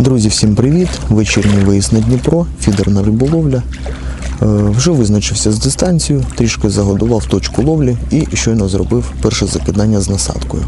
Друзі, всім привіт! Вечірній виїзд на Дніпро, фідерна риболовля. Е, Вже визначився з дистанцією, трішки загодував точку ловлі і щойно зробив перше закидання з насадкою.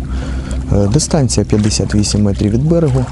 Е, Дистанція 58 метрів від берегу.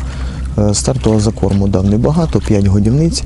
Е, Стартового закорму дав небагато, 5 годівниць.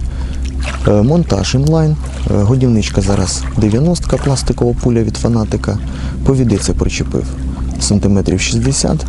Монтаж інлайн. Годівничка зараз 90 пластикова пуля від фанатика. Повідиця причепив сантиметрів 60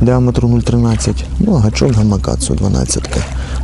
діаметру 0,13, ну а гачок гамакацу 12.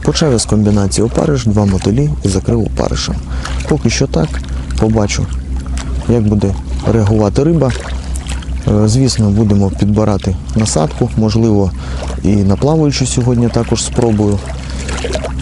Почав я з комбінації опариш, два мотилі і закрив опаришем. Поки що так, побачу, як буде реагувати риба. Е, Звісно, будемо підбирати насадку, можливо, і на плаваючу сьогодні також спробую.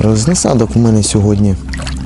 Е, З насадок у мене сьогодні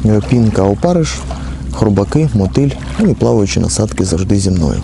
е, пінка опариш, хробаки, мотиль, ну і плаваючі насадки завжди зі мною.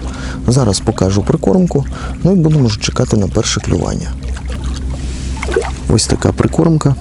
Зараз покажу прикормку, ну і будемо вже чекати на перше клювання. Ось така прикормка.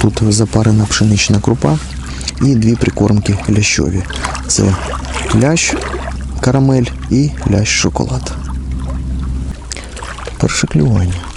Тут запарена пшенична крупа і дві прикормки лящові. Це лящ карамель і лящ шоколад. Перше клювання.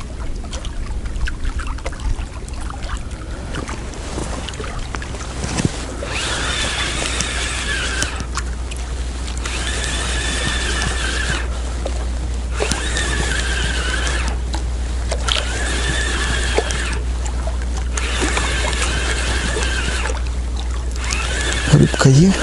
Рибка є,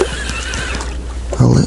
але,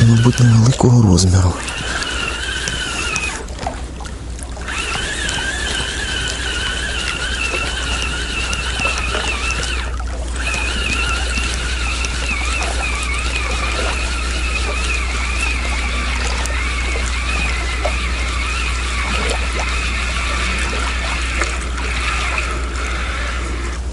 мабуть, невеликого розміру.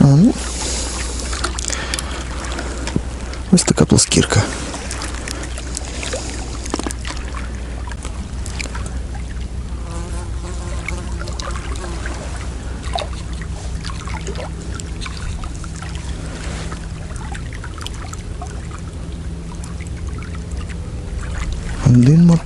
А, ну, ось така плоскірка.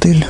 Мотиль.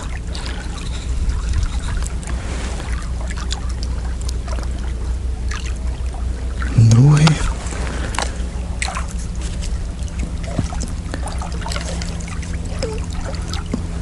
Другий.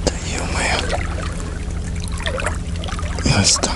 Та йо-моє. Ось так.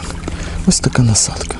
Ось така насадка.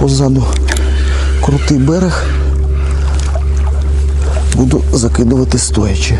Позаду крутий берег. Буду закидувати стоячи.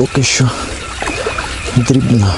поки що дрібна.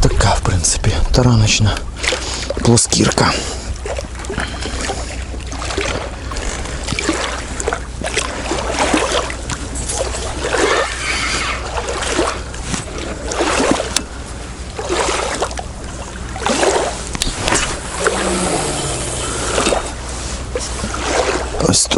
Така, в принципі, тараночна плоскірка.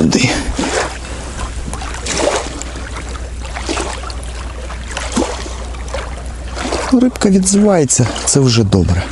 Туди. Рибка відзивається, це вже добре.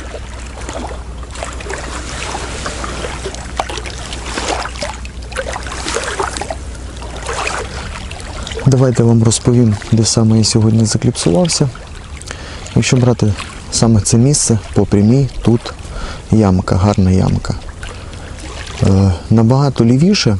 Давайте вам розповім, де саме я сьогодні закліпсувався. Якщо брати саме це місце по прямій, тут ямка, гарна ямка. Е, набагато лівіше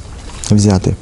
взяти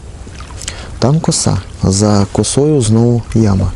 там коса. За косою знову яма.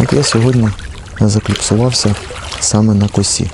От я сьогодні закліпсувався саме на косі.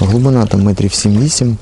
Глибина там метрів 7-8.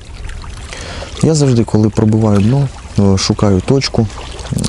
Я завжди, коли пробиваю дно, е, шукаю точку,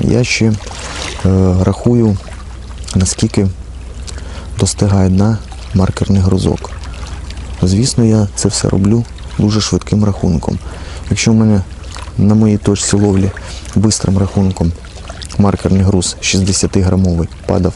я ще е, рахую, наскільки достигає дна маркерний грузок. Звісно, я це все роблю дуже швидким рахунком. Якщо в мене на моїй точці ловлі бистрим рахунком маркерний груз 60-грамовий падав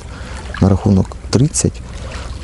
на рахунок 30,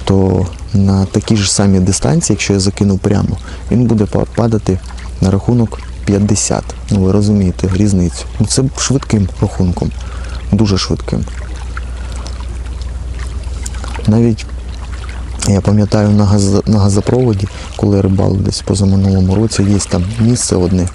то на такій ж самій дистанції, якщо я закину прямо, він буде падати на рахунок 50. Ну ви розумієте різницю. Ну, це швидким рахунком, дуже швидким. Навіть я пам'ятаю на, газопроводі, коли я рибалив десь позаминулому році, є там місце одне,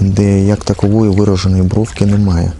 де як такової вираженої бровки немає.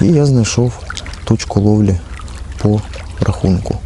І я знайшов точку ловлі по рахунку.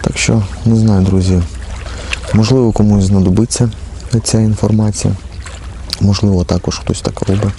Так що, не знаю, друзі, можливо комусь знадобиться ця інформація. Можливо, також хтось так робить.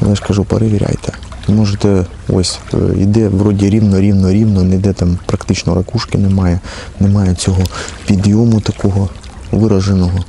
Але ж кажу, перевіряйте. Можете, ось, е, йде вроді рівно, рівно, рівно, ніде там практично ракушки немає, немає цього підйому такого вираженого.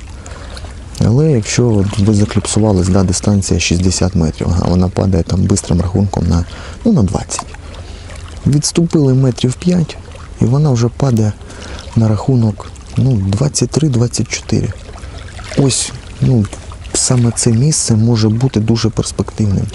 Але якщо от ви закліпсувались, да, дистанція 60 метрів, а вона падає там бистрим рахунком на, ну, на 20. Відступили метрів 5, і вона вже падає на рахунок ну, 23-24. Ось ну, саме це місце може бути дуже перспективним.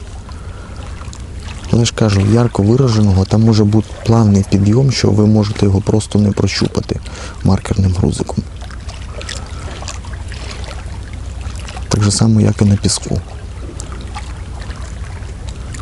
Але ж кажу, ярко вираженого, там може бути плавний підйом, що ви можете його просто не прощупати маркерним грузиком. Же само, як і на піску.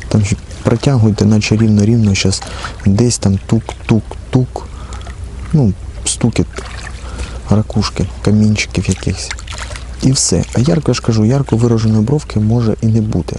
Там протягуйте, наче рівно-рівно, зараз десь там тук-тук-тук. Ну, стукіт ракушки, камінчиків якихось. І все. А ярко, я ж кажу, ярко вираженої бровки може і не бути.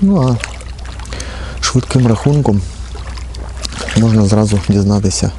Ну а швидким рахунком можна зразу дізнатися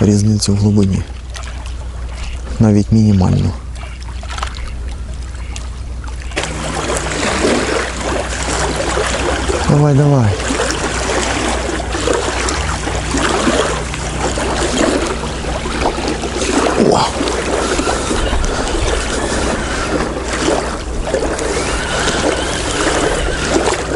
різницю в глибині. Навіть мінімальну. Давай, давай. О!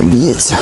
Б'ється.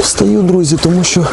Встаю, друзі, тому що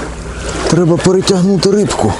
треба перетягнути рибку.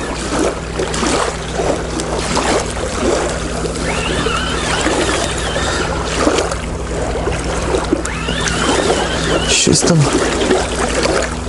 Щось там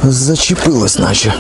зачепилось, наче.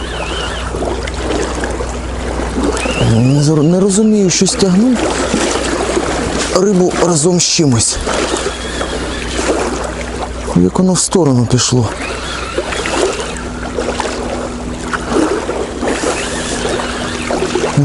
Не, розумію, що стягнув рибу разом з чимось. Як воно в сторону пішло.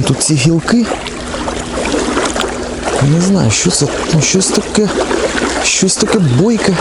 Тут ці гілки. Не знаю, що це. Ну, щось таке. Щось таке бойке.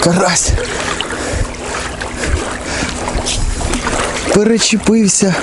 Карась. Перечепився.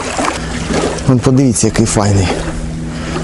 Вон подивіться, який файний.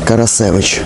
Карасевич.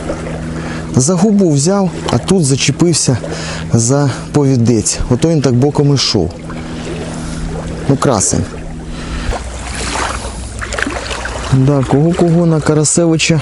За губу взяв, а тут зачепився за повідець. Ото він так боком ішов. Ну, красень. Да, кого кого на Карасевича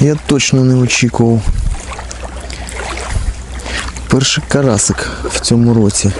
я точно не очікував. Перший карасик в цьому році.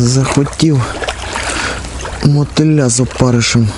Захотів мотиля з опаришем.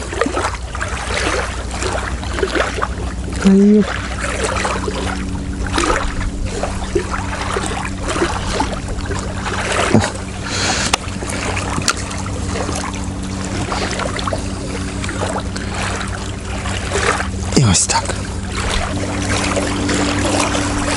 І ось так.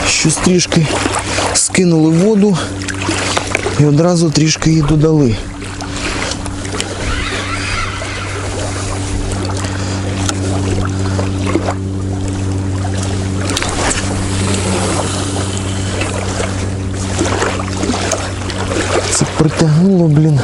Щось трішки скинули воду і одразу трішки її додали. Це притягнуло, блін.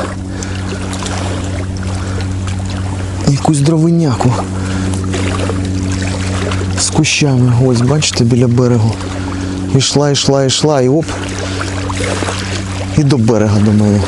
Якусь дровиняку з кущами. Ось, бачите, біля берегу. Ішла, йшла, йшла і оп. І до берега до мене.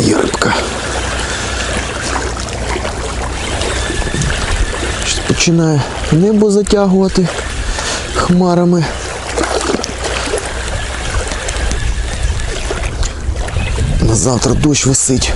Є рибка. Щось починає небо затягувати хмарами. На завтра дощ висить.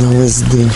На весь день.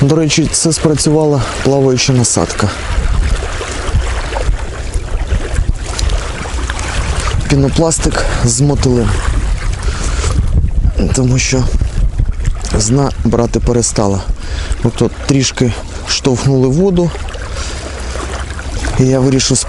До речі, це спрацювала плаваюча насадка. Пінопластик з мотилем. Тому що зна брати перестала. Ото трішки штовхнули воду. І я вирішив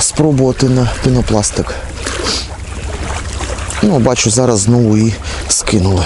спробувати на пінопластик. Ну, бачу, зараз знову її скинули.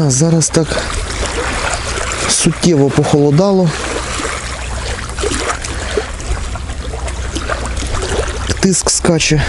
Да, зараз так суттєво похолодало. Тиск скаче.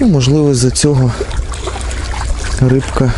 І, можливо, з-за цього рибка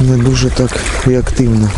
не дуже так і активна.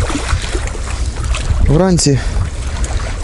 Вранці,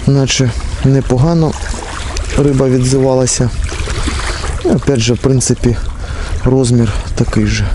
наче непогано риба відзивалася. І опять же, в принципі, розмір такий же.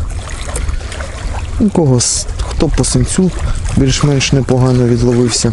У когось, хто по синцю більш-менш непогано відловився.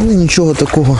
Але нічого такого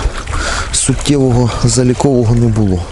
суттєвого залікового не було.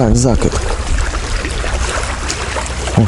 Давай закид. О.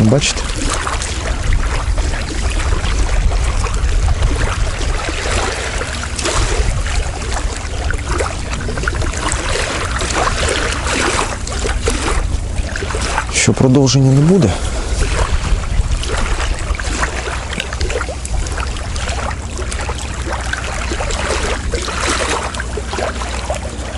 Бачите? Що продовження не буде?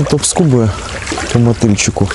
Тут обскубує по мотильчику.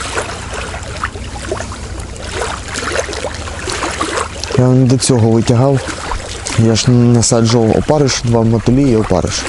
Я не до цього витягав. Я ж насаджував опариш, два мотилі і опариш.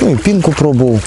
Ну і пінку пробував.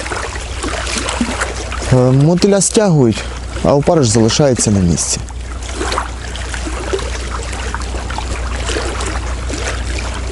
Е, Мотиля стягують, а опариш залишається на місці.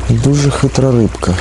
Дуже хитра рибка.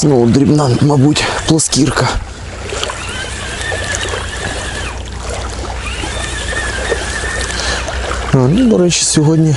Знову дрібна, мабуть, плоскірка. А, ну, до речі, сьогодні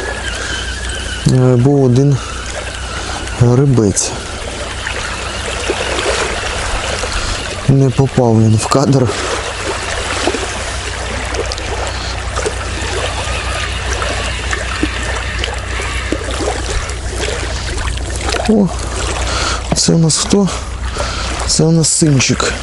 е, був один рибець. Не попав він в кадр. О, це у нас хто? Це у нас синчик.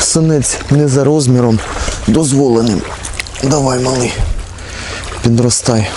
Синець не за розміром, дозволеним. Давай, малий, підростай.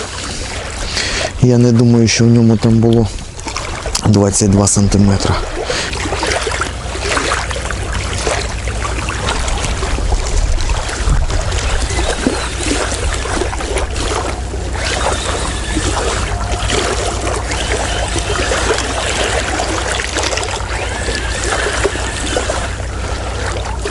Я не думаю, що в ньому там було 22 сантиметра.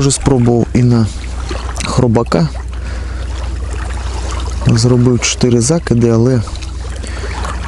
Вже спробував і на хробака. Зробив 4 закиди, але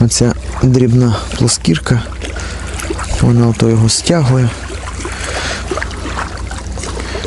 оця дрібна плоскірка, вона ото його стягує.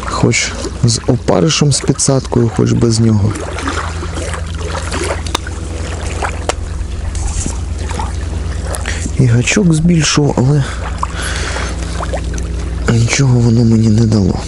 Хоч з опаришем з підсадкою, хоч без нього. І гачок збільшував, але нічого воно мені не дало.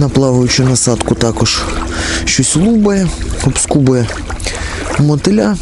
На плаваючу насадку також щось лубає, обскубує мотиля.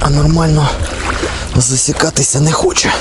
А нормально засікатися не хоче.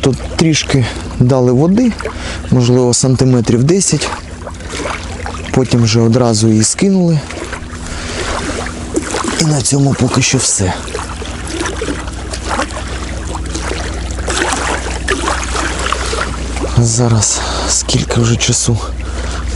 Тут трішки дали води, можливо, сантиметрів 10. Потім вже одразу її скинули. І на цьому поки що все. Зараз скільки вже часу?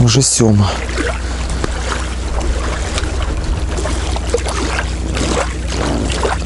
Вже сьома.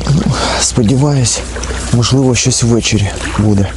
Ну, сподіваюсь, можливо, щось ввечері буде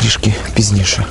трішки пізніше.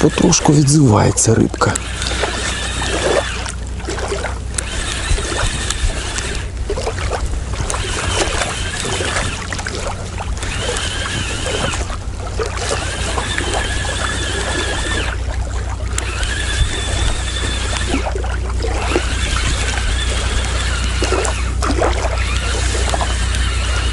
Потрошку відзивається рибка.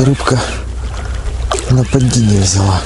Оце на падіння взяла.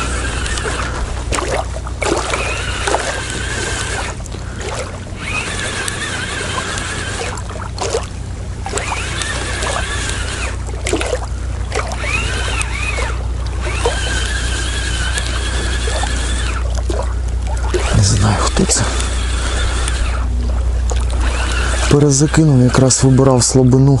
Перезакинув, якраз вибирав слабину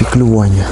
і клювання.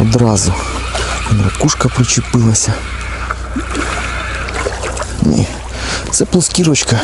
Одразу. Ракушка причепилася. Ні, це плоскірочка.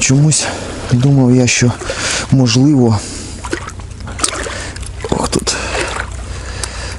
Чомусь думав я, що можливо. Ох тут.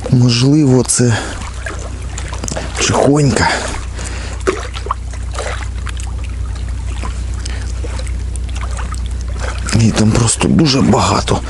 Можливо, це чихонька. Ні, там просто дуже багато.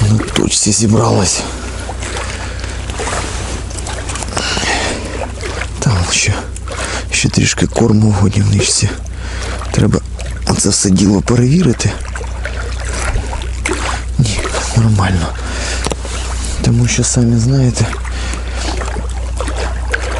Ну, На точці зібралась. Там ще, ще трішки корму в годівничці. Треба це все діло перевірити. Ні, нормально. Тому що самі знаєте,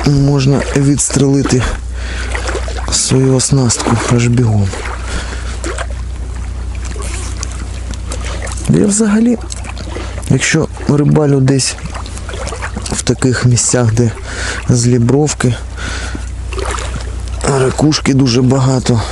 можна відстрелити свою оснастку аж бігом. Я взагалі, якщо рибалю десь в таких місцях, де злібровки, ракушки дуже багато.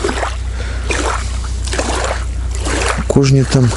Кожні там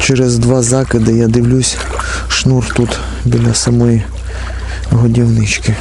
через два закиди я дивлюсь шнур тут біля самої годівнички.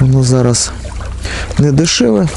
Воно зараз не дешеве.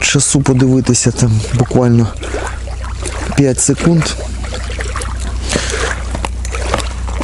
Часу подивитися там буквально 5 секунд.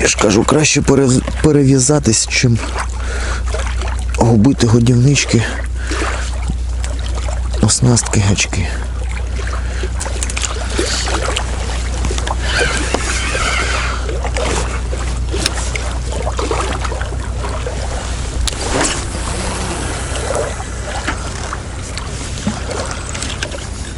Я ж кажу, краще перев'язатись, чим губити годівнички, оснастки, гачки.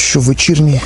Що, вечірній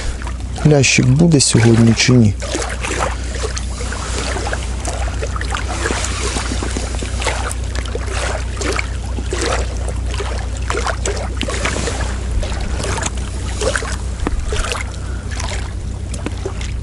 лящик буде сьогодні чи ні?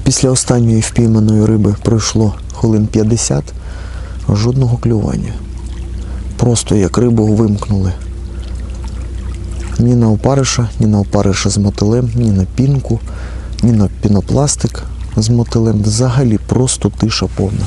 Після останньої впійманої риби пройшло хвилин 50, жодного клювання. Просто як рибу вимкнули. Ні на опариша, ні на опариша з мотилем, ні на пінку, ні на пінопластик з мотилем. Взагалі просто тиша повна.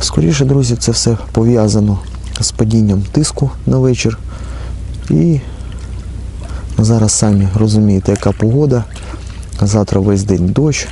Скоріше, друзі, це все пов'язано з падінням тиску на вечір. І зараз самі розумієте, яка погода. Завтра весь день дощ.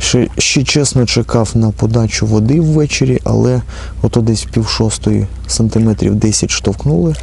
Ще, ще чесно чекав на подачу води ввечері, але ото десь пів шостої сантиметрів 10 штовхнули,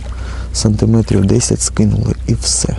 сантиметрів 10 скинули і все.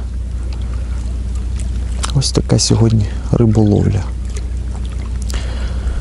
Ось така сьогодні риболовля.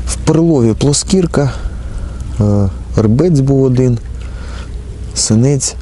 В Перлові плоскірка, е, рибець був один, синець.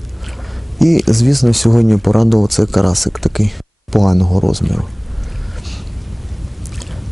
І, звісно, сьогодні порадував це карасик такий поганого розміру.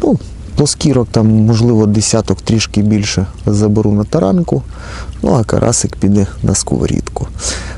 Ну, плоскірок там, можливо, десяток трішки більше заберу на таранку, ну а карасик піде на сковорідку.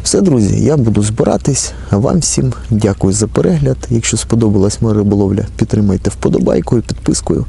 Все, друзі, я буду збиратись. Вам всім дякую за перегляд. Якщо сподобалась моя риболовля, підтримайте вподобайкою, підпискою.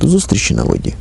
До зустрічі на воді.